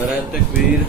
नारे तकबीर।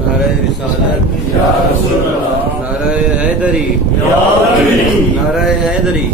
नारे रिसालत। नारे हैदरी। नारे हैदरी।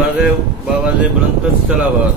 बाबा बाबा बुलंद सलावात।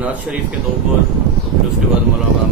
नाज शरीफ के दो बोल फिर उसके बाद मौलाना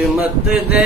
इसमत दे।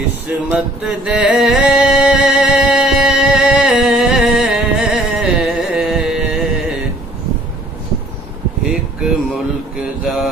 इसमत दे। एक मुल्क दा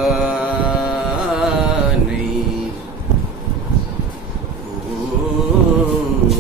नहीं।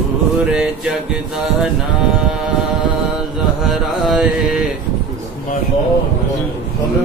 पूरे जग दा ना जहराए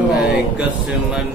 मैं कसमन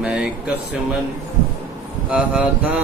मैं कसमन अहदा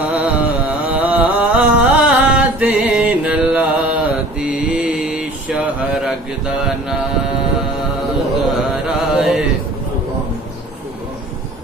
देन दी शहरगदाना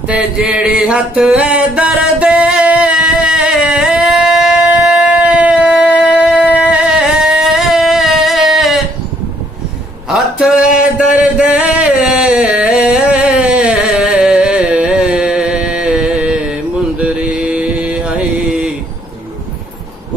ते जेड़ी हथ दर्द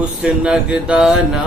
उस नगदाना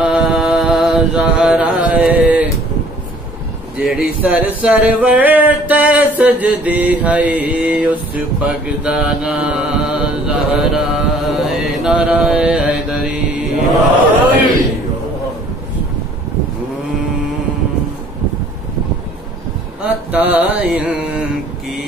जहराए जेड़ी सर सरवर ते सजदी है उस पगदाना जहराए नाराय हैदरी। हम्म, अता इनकी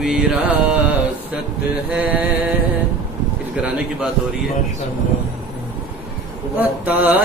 विरासत है। इस घराने की बात हो रही है। अता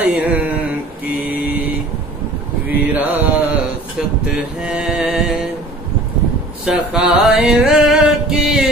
विरासत है। सखाइन की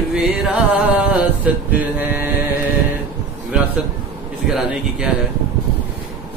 विरासत है। विरासत इस घराने की क्या है?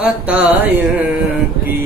अताइन की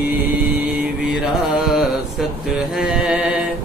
विरासत है।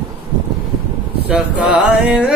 सखाइन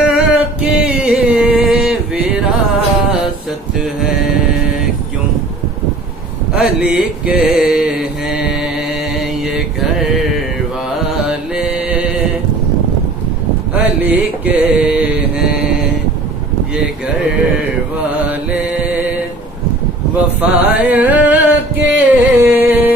की विरासत है। अली के हैं ये घर वाले। अली के हैं ये घर वाले। वफाय के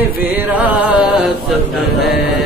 विरासत है।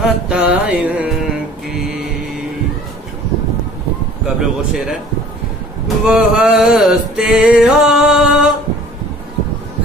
अताइन की। कब्र वो शेर है? वो हँसते हो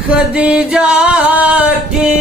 खदीजा की।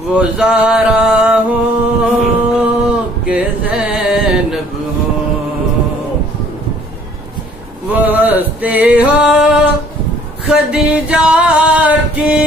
वो जारा हो के जैनब हो। वो हँसते हो खदीजा की।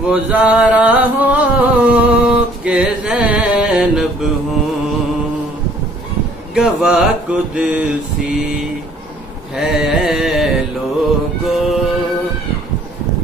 वो जारा हो के जैनब हो। गवा कुदसी है लोगो।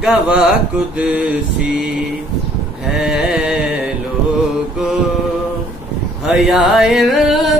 गवा कुदसी है लोगो। हयाल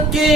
की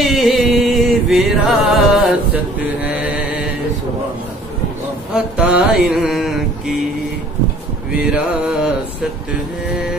विरासत है। हताइन की विरासत है।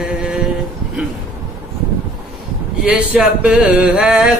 ये शब है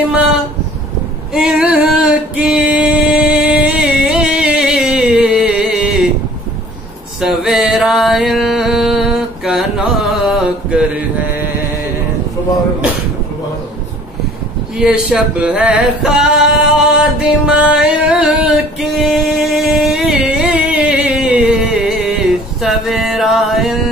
खादिमा इनकी। सवेरा इनका नौकर है। ये शब है खादिमा की सवेरा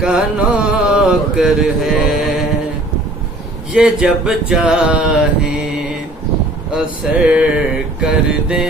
का नौकर है। ये जब चाहे असर कर दे।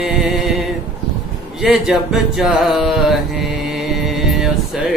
ये जब चाहे असर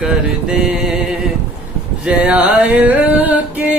कर दे। जयाइल की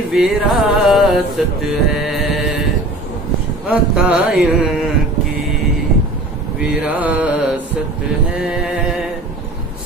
विरासत है, अताइल की विरासत है।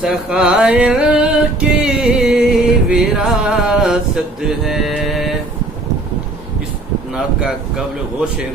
सखाइल की विरासत है। इस नात का कब्ल वो शेर।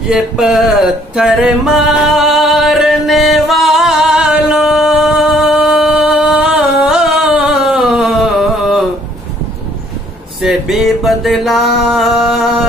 ये पत्थर मारने वालों से भी बदला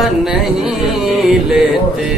नहीं लेते।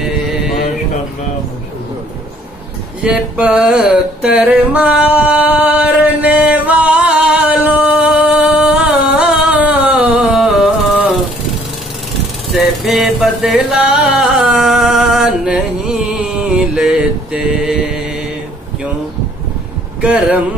ये पत्थर मारने बदला नहीं लेते। क्यों? करम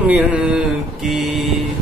की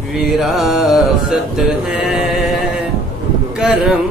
विरासत है। करम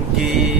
की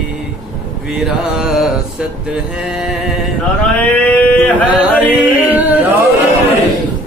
विरासत है। नारायण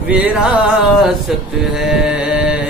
विरासत है।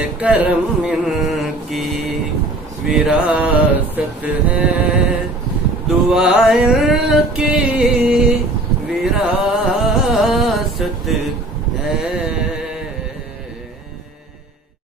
करम विरासत है। दुआ की विरासत